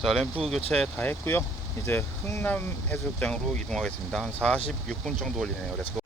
자, 램프 교체 다 했고요. 이제 흥남 해수욕장으로 이동하겠습니다. 한 46분 정도 걸리네요. 렛츠고.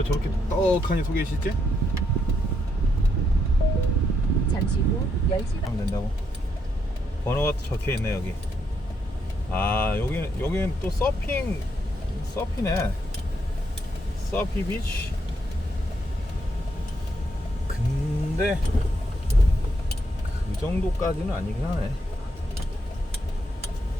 왜 저렇게 떡하니 서 계시지? 잠시 후 10시 하면 된다고? 번호가 또 적혀 있네 여기. 아 여기는 여기는 또 서핑 서피네. 서피 비치. 근데 그 정도까지는 아니긴 하네.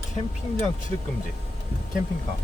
캠핑장 출입 금지. 캠핑카.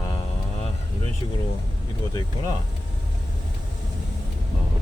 아 이런 식으로 이루어져 있구나. 어,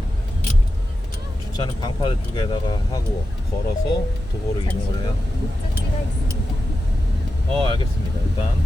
주차는 방파제 쪽에다가 하고 걸어서 도보로 이동을 후 해요. 어 알겠습니다. 일단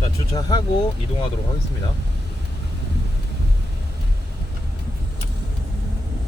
자, 주차하고 이동하도록 하겠습니다.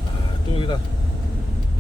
아 또 여기다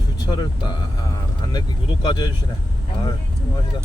주차를 딱 안내 유도까지 해주시네. 아. 바랍니다.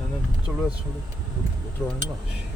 나는 절로 해서 절로 못, 못 들어가는구나. 씨.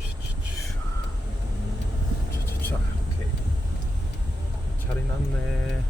치, 치, 치. 차, 차, 차. 오케이. 자리 났네.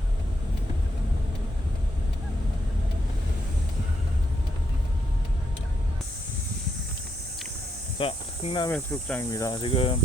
자, 흥남해수욕장입니다. 지금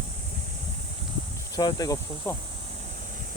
주차할 데가 없어서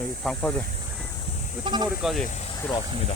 여기 방파제 끄트머리까지 들어왔습니다.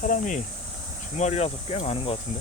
사람이 주말이라서 꽤 많은 것 같은데.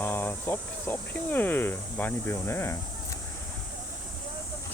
아, 서, 서핑을 많이 배우네.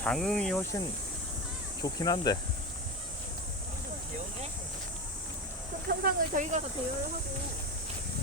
장응이 훨씬 좋긴 한데. 그럼 평상을 저희 가서 대여하고 하죠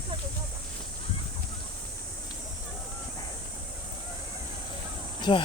하자. 자,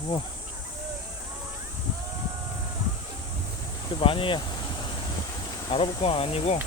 뭐. 많이 알아볼 건 아니고,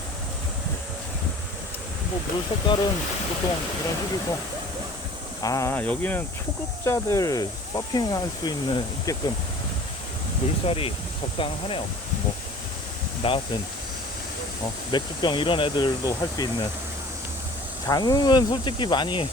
뭐, 물 색깔은 보통 이런 식이고, 아, 여기는 초급자들 서핑할 수 있는, 있게끔 물살이 적당하네요. 뭐, 나 같은, 어, 맥주병 이런 애들도 할 수 있는. 장흥은 솔직히 많이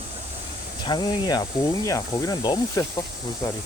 장흥이야, 고흥이야. 거기는 너무 셌어, 물살이.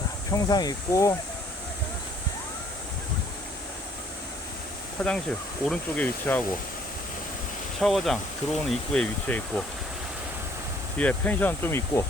자, 평상 있고, 화장실 오른쪽에 위치하고, 샤워장 들어오는 입구에 위치해 있고, 뒤에 펜션 좀 있고,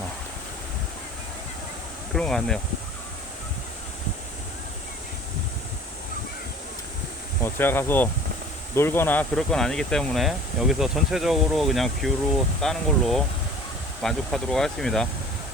어, 그런 것 같네요. 어, 제가 가서 놀거나 그럴 건 아니기 때문에 여기서 전체적으로 그냥 뷰로 따는 걸로 만족하도록 하겠습니다.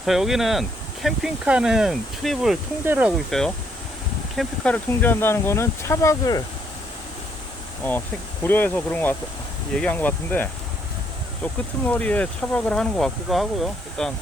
자, 여기는 캠핑카는 출입을 통제를 하고 있어요. 캠핑카를 통제한다는 거는 차박을 어, 생- 고려해서 그런 거 같, 얘기한 것 같은데 저 끄트머리에 차박을 하는 것 같기도 하고요. 일단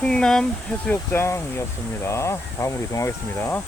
흥남 해수욕장이었습니다. 다음으로 이동하겠습니다.